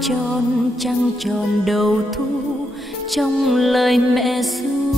tròn trăng tròn đầu thu trong lời mẹ ru.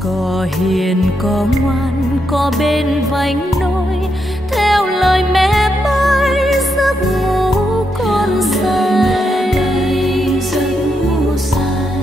Có hiền, có ngoan, có bên vánh nôi theo lời mẹ bay giấc ngủ con say.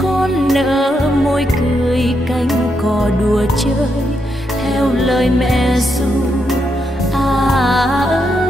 Con nở môi cười cánh cò đùa chơi, theo lời mẹ ru. À ơi.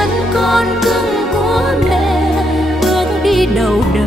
Chân con cưng của mẹ, bước đi đầu đời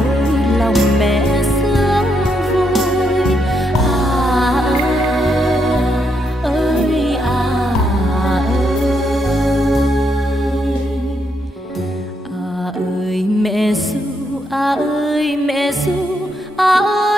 lòng mẹ sướng vui. À ơi à ơi. À ơi, mẹ su à ơi, mẹ su à ơi.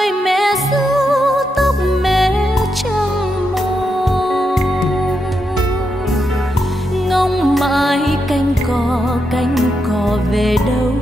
Về đâu,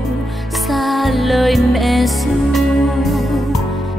xa lời mẹ ru.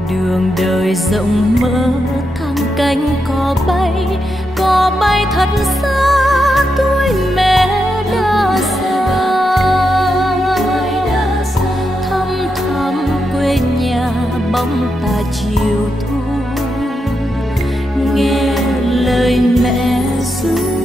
Đường đời rộng mơ thăng cánh cò bay cò bay thật xa, tuổi mẹ đã xa thăm thăm quê nhà bóng tà chiều thu. Nghe lời mẹ ru.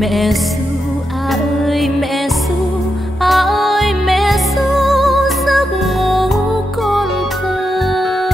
Mẹ su à ơi, mẹ su à ơi, mẹ su giấc ngủ con thơ.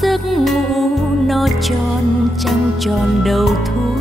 Giấc ngủ nó tròn, trăng tròn đầu thu,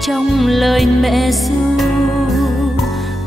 trong lời mẹ ru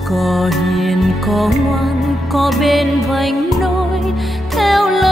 có hiền, có ngoan, có bên vành nôi theo lời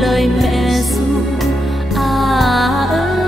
lời mẹ ru. À ơi.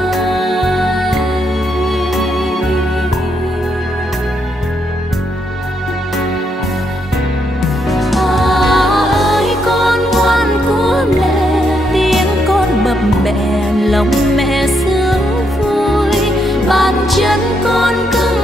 À ơi, con ngoan của mẹ tiếng con bập bẹ, lòng mẹ sướng vui. Bàn chân con cưng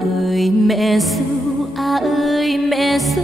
ơi, mẹ ru à ơi, mẹ ru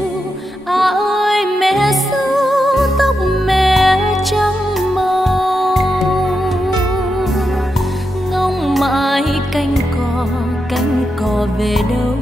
à ơi, mẹ su tóc mẹ trắng màu. Ngóng mãi cánh cò cánh cò về đâu?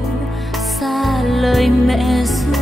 Xa lời mẹ su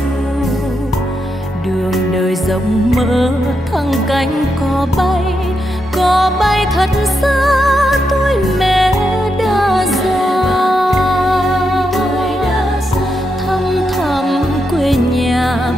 đường đời rộng mơ thăng cánh cò bay. Cò bay thật xa, tôi mẹ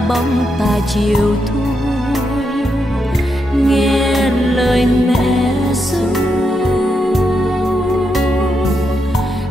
bóng ta chiều thu. Nghe lời mẹ ru.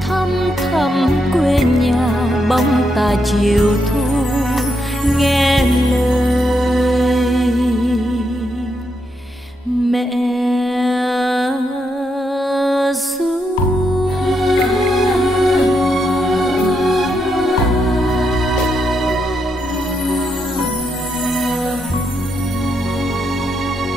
Thăm thăm quê nhà bóng ta chiều thu. Nghe lời